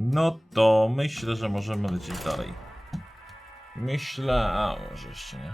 No to myślę, że możemy lecieć dalej. Myślę, a może jeszcze nie.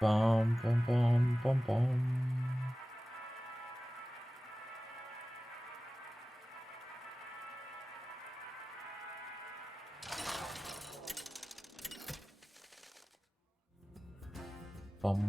Pam, pam, pam, pam, pam. Pam.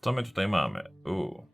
Co my tutaj mamy? U.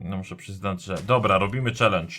No muszę przyznać, że... Dobra, robimy challenge.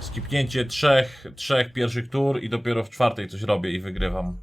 Skipnięcie trzech, trzech pierwszych tur i dopiero w czwartej coś robię i wygrywam.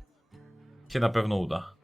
Się na pewno uda.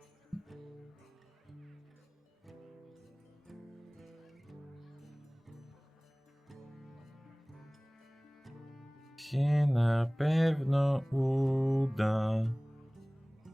Się na pewno uda.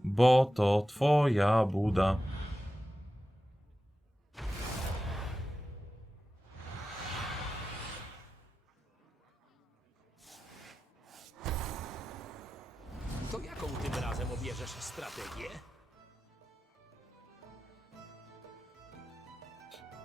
Bo to twoja buda.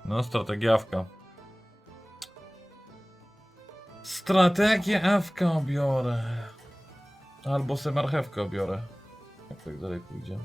No, strategia awka. Strategię awka obiorę. Albo se marchewkę obiorę. Jak tak dalej pójdzie.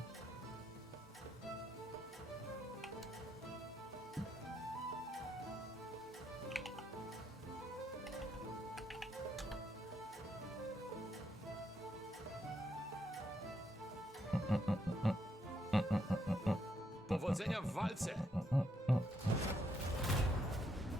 Powodzenia w walce!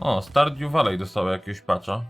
O, Stardew Valley dostało jakiegoś patcha.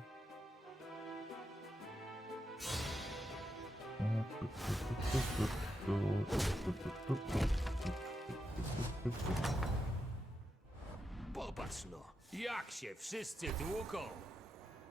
Popatrz no, jak się wszyscy tłuką!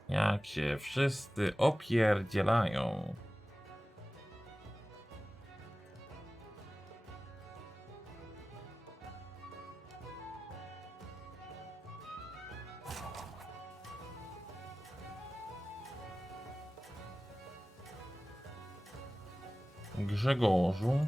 Jak się wszyscy opierdzielają. Grzegorzu.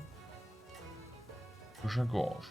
Grzegorz.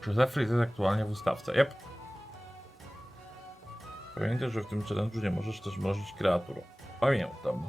Czy Zefrys jest aktualnie w ustawce? Jep. Pamiętaj, że w tym challenge'u nie możesz też mrozić kreatur. Pamiętam.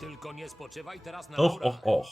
Tylko nie spoczywaj teraz na Och, laurach. och, och.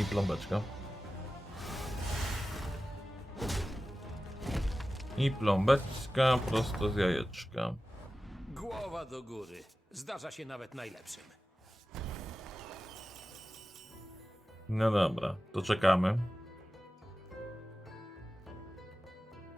I plombeczka. I plombeczka prosto z jajeczka. Głowa do góry. Zdarza się nawet najlepszym. No dobra, to czekamy.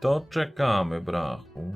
To czekamy, brachu.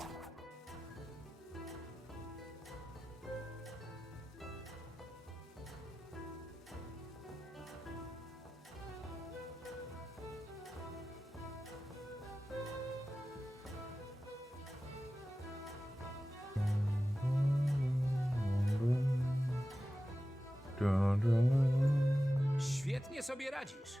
Świetnie sobie radzisz.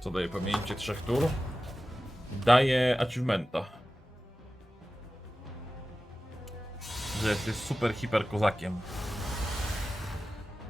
Co daje pamięcie trzech tur? Daje achievementa. Że jesteś super hiper kozakiem.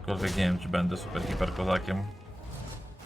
Aczkolwiek nie wiem, czy będę super hiper kozakiem.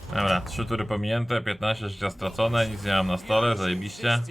Dobra, trzy tury pominięte, 15 życia stracone, nic nie mam na stole, zajebiście.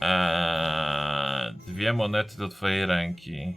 Eee, dwie monety do twojej ręki.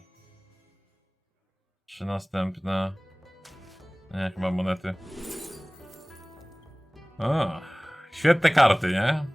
Trzy następne. Nie, chyba monety. O, świetne karty, nie?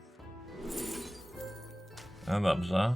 No dobrze.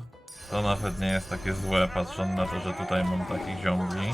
To nawet nie jest takie złe, patrząc na to, że tutaj mam takich ziąbli.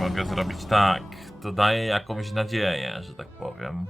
Mogę zrobić tak. To daje jakąś nadzieję, że tak powiem.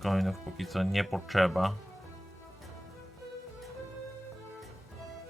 Coinów póki co nie potrzeba.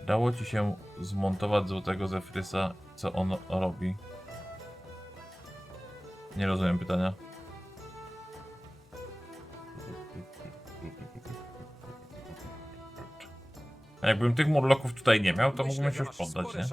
Dało ci się zmontować złotego Zefrysa, co on robi? Nie rozumiem pytania. Jakbym tych murloków tutaj nie miał, to mógłbym się już poddać, nie?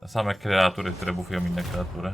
Te same kreatury, które bufują inne kreatury.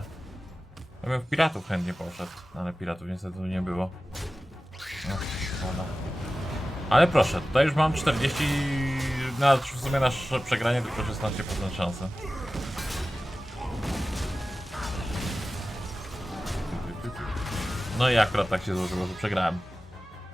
Ja bym w piratów chętnie poszedł, ale piratów niestety tu nie było. No, szkoda. Ale proszę, tutaj już mam 40 No, w sumie nasze przegranie tylko 16% szansy. No i akurat tak się złożyło, że przegrałem.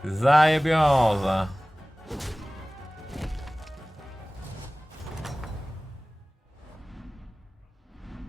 Zajebioza.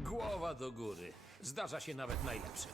Głowa do góry. Zdarza się nawet najlepszym.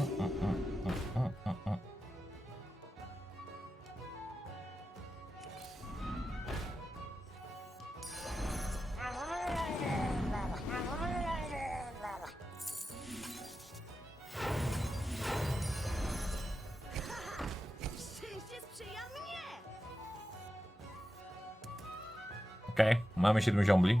Okej, mamy 7 ziombli.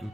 Tu,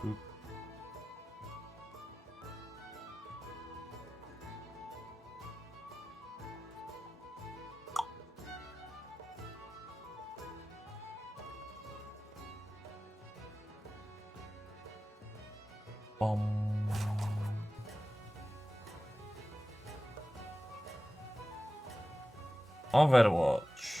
Overwatch.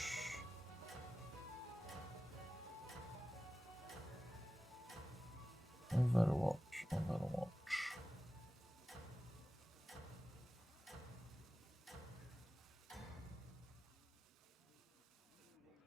Overwatch, Overwatch.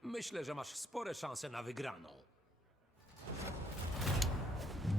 Myślę, że masz spore szanse na wygraną.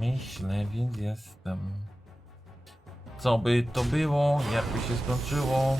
Myślę, więc jestem. Co by to było? Jakby się skończyło?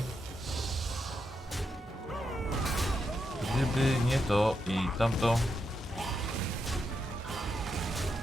Gdyby nie to i tamto.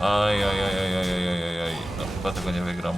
Aj, aj, aj, aj, aj, aj, aj, aj. No chyba tego nie wygram.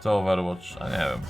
Co Overwatch? A nie wiem.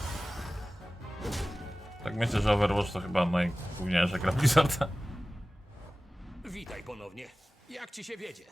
Tak myślę, że Overwatch to chyba najgłówniejsza gra Blizzarda. Witaj ponownie. Jak ci się wiedzie?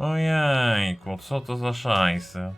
Ojejku, co to za szajsy?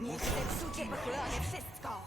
Nie zepsucie pochlone wszystko!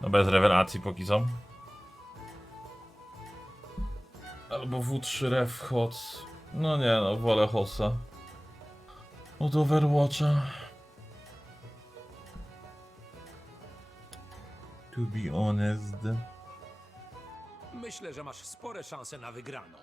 No bez rewelacji póki co. Albo W3 Ref Hot. No nie no, wolę Hossa. Od Overwatcha. To be honest. Myślę, że masz spore szanse na wygraną.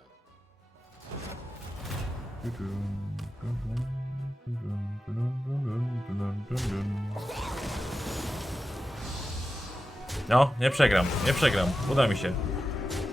No, nie przegram, nie przegram. Uda mi się.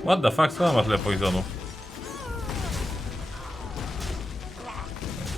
What the fuck, skąd masz tyle poisonów?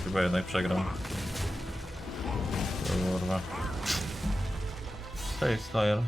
Chyba jednak przegram. Kurwa. Cześć, Slayer.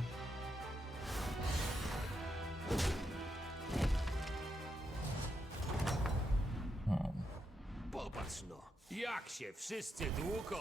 Popatrz no, jak się wszyscy tłuką.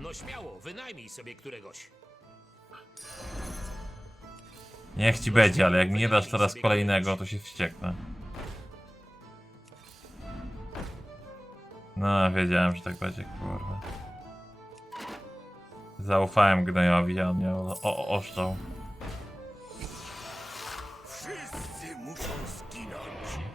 No śmiało, wynajmij sobie któregoś. Niech ci będzie, ale jak mi nie dasz teraz kolejnego, to się wścieknę. No, wiedziałem, że tak będzie, kurwa. Zaufałem gnojowi, a on mnie o, o, oszczał. Wszyscy muszą zginąć.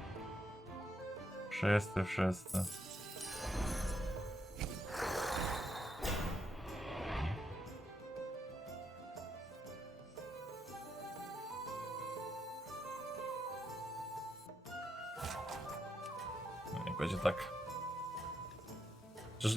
Wszyscy, wszyscy.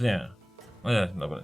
Nie? No nie, dobra.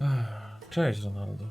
Ech, Cześć, Ronaldo.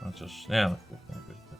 Chociaż nie, no kurde, nie będzie tak.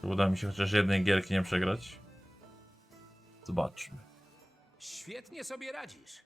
Czy Uda mi się chociaż jednej gierki nie przegrać? Zobaczmy. Świetnie sobie radzisz.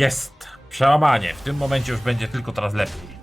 Jest! Przełamanie. W tym momencie już będzie tylko coraz lepiej.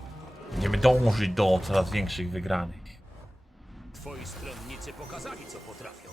Będziemy dążyć do coraz większych wygranych. Twoi stronnicy pokazali, co potrafią.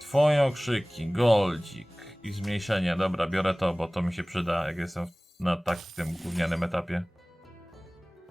Twoje okrzyki, goldzik i zmniejszenie. Dobra, biorę to, bo to mi się przyda, jak jestem na tak tym gównianym etapie.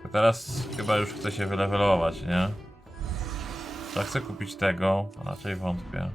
To teraz chyba już chcę się wylewelować, nie? Czy chcę kupić tego? A Raczej wątpię.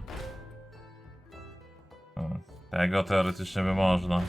Hmm. Tego teoretycznie by można.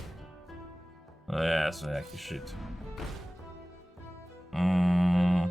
No Jezu, jaki shit. Mm.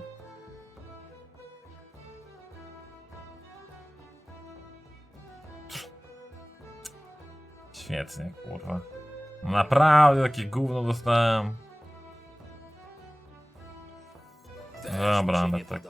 Świetnie, kurwa. Naprawdę takie gówno dostałem. Dobra, ale tak.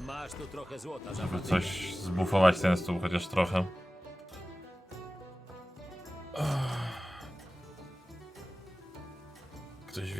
Masz tu trochę złota, żeby coś zbufować ten stół, chociaż trochę.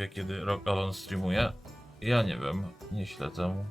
Wie kiedy Rock Alon streamuje? Ja nie wiem, nie śledzę.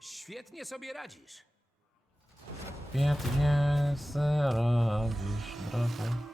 Świetnie sobie radzisz. Świetnie se radzisz, brawo.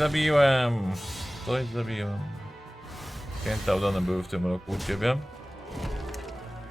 Zabiłem! Coś zabiłem. Święta udane były w tym roku u ciebie.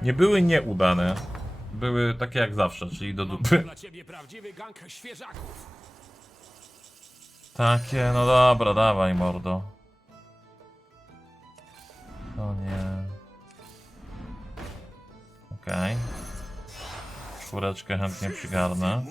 Nie były nieudane. Były takie jak zawsze, czyli do dupy. Takie, no dobra, dawaj mordo. O nie. Okej. Czwóreczkę chętnie przygarnę.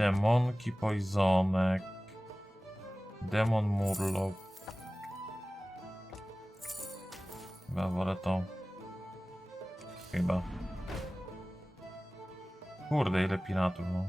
Demonki Poisonek. Demon Murloc. Chyba wolę to. Chyba. Kurde, ile piratów, no.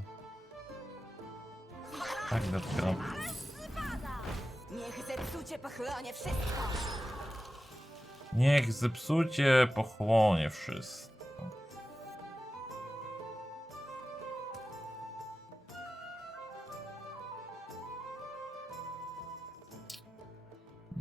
Tak, dopiero. Niech zepsucie pochłonie wszystko. Niech zepsucie pochłonie wszystko.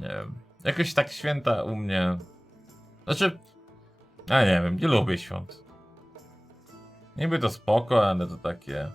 Nie wiem. Jakoś tak święta u mnie. Znaczy. Ja nie wiem, nie lubię świąt. Niby to spoko, ale to takie.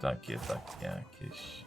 Takie, takie jakieś.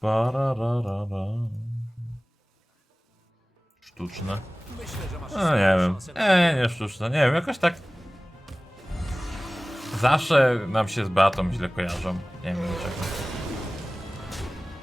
Pararara. Sztuczne. No nie wiem. szansę na E, nie sztuczne. Nie wiem, jakoś tak. Zawsze nam się z Beatą źle kojarzą. Nie wiem dlaczego.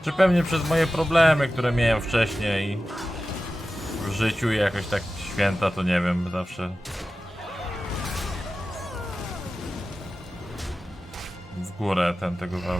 Czy pewnie przez moje problemy, które miałem wcześniej w życiu i jakoś tak święta, to nie wiem, zawsze w górę ten tego wały.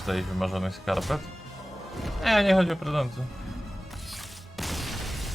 Dostajesz wymarzonych skarpet? Nie, nie chodzi o prezenty.